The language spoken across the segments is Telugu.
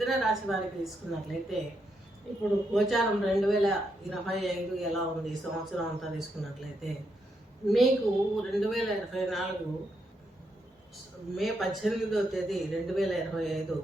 మిథున రాశి వారికి తీసుకున్నట్లయితే ఇప్పుడు గోచారం రెండు వేల ఇరవై ఐదు ఎలా ఉంది? ఈ సంవత్సరం అంతా తీసుకున్నట్లయితే మీకు రెండు వేల ఇరవై నాలుగు మే పద్దెనిమిదో తేదీ రెండు వేల ఇరవై ఐదు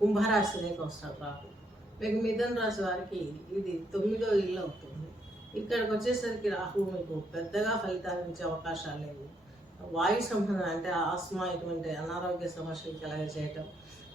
కుంభరాశిలోకి వస్తారు రాహు మీకు మిథున రాశి వారికి ఇది తొమ్మిదో ఇల్లు అవుతుంది. ఇక్కడికి వచ్చేసరికి రాహు మీకు పెద్దగా ఫలితాలు ఇచ్చే అవకాశాలు లేవు. వాయు సంబంధం అంటే ఆస్మా ఇటువంటి అనారోగ్య సమస్యలు కలగజేయటం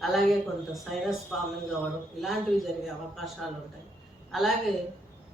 అలాగే కొంత సైనస్ ఫార్మింగ్ అవ్వడం ఇలాంటివి జరిగే అవకాశాలు ఉంటాయి. అలాగే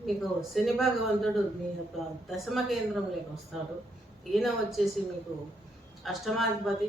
మీకు శని భగవంతుడు మీ యొక్క దశమ కేంద్రంలోకి వస్తాడు. ఈయన వచ్చేసి మీకు అష్టమాధిపతి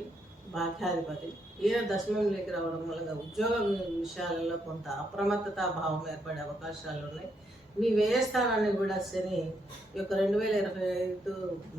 భాగ్యాధిపతి. ఈయన దశమంలోకి రావడం వల్ల ఉద్యోగ విషయాలలో కొంత అప్రమత్తత భావం ఏర్పడే అవకాశాలు ఉన్నాయి. మీ వ్యయ స్థానాన్ని కూడా శని ఈ యొక్క రెండు వేల ఇరవై ఐదు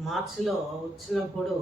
మార్చిలో వచ్చినప్పుడు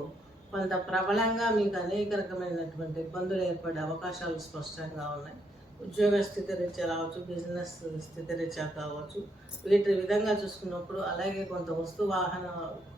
కొంత ప్రబలంగా మీకు అనేక రకమైనటువంటి ఇబ్బందులు ఏర్పడే అవకాశాలు స్పష్టంగా ఉన్నాయి. ఉద్యోగ స్థితి రీత్యా రావచ్చు బిజినెస్ స్థితి రీత్యా కావచ్చు వీటి విధంగా చూసుకున్నప్పుడు అలాగే కొంత వస్తు వాహన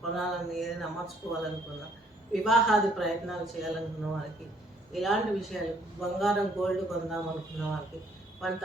కొనాలని ఏదైనా అమర్చుకోవాలనుకున్నా వివాహాది ప్రయత్నాలు చేయాలనుకున్న వారికి ఇలాంటి విషయాలు బంగారం గోల్డ్ కొందాం అనుకున్న వారికి కొంత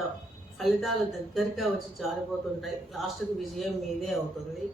ఫలితాలు దగ్గరగా వచ్చి జారిపోతుంటాయి. లాస్ట్కి విజయం మీదే అవుతుంది.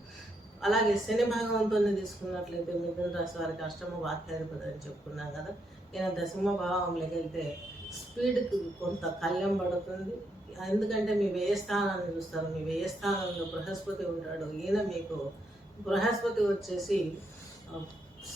అలాగే శని భగవంతుని తీసుకున్నట్లయితే మిథున రాశి వారికి అష్టమ వాక్యాధిపతి అని చెప్పుకున్నాం కదా. ఈయన దశమ భావంలోకి వెళ్తే స్పీడ్కి కొంత కళ్యం పడుతుంది. ఎందుకంటే మీ వ్యయ స్థానాన్ని చూస్తారు. మీ వ్యయ స్థానంలో బృహస్పతి ఉంటాడు ఈయన మీకు బృహస్పతి వచ్చేసి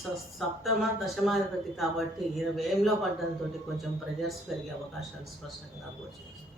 స- సప్తమ దశమాధిపతి కాబట్టి ఈయన వ్యయంలో పడ్డంతో కొంచెం ప్రెజర్స్ పెరిగే అవకాశాలు స్పష్టంగా గోచరిస్తుంది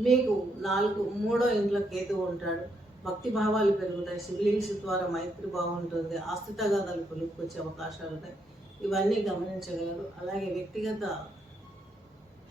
మీకు నాలుగు మూడో ఇంట్లో కేతు ఉంటాడు. భక్తి భావాలు పెరుగుతాయి. సిబ్లింగ్స్ ద్వారా మైత్రి బాగుంటుంది. ఆస్తి తగాదాలు కొలుపుకొచ్చే అవకాశాలు ఉన్నాయి ఇవన్నీ గమనించగలరు. అలాగే వ్యక్తిగత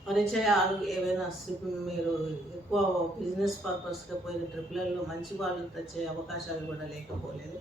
పరిచయాలు ఏవైనా మీరు ఎక్కువ బిజినెస్ పర్పస్గా పోయిన ట్రిప్లలో మంచి వాళ్ళు తెచ్చే అవకాశాలు కూడా లేకపోలేదు.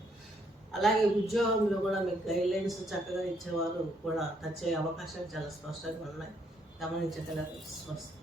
అలాగే ఉద్యోగంలో కూడా మీకు గైడ్లైన్స్ చక్కగా ఇచ్చేవారు కూడా తెచ్చే అవకాశాలు చాలా స్పష్టంగా ఉన్నాయి. గమనించగలరు. స్వస్తి.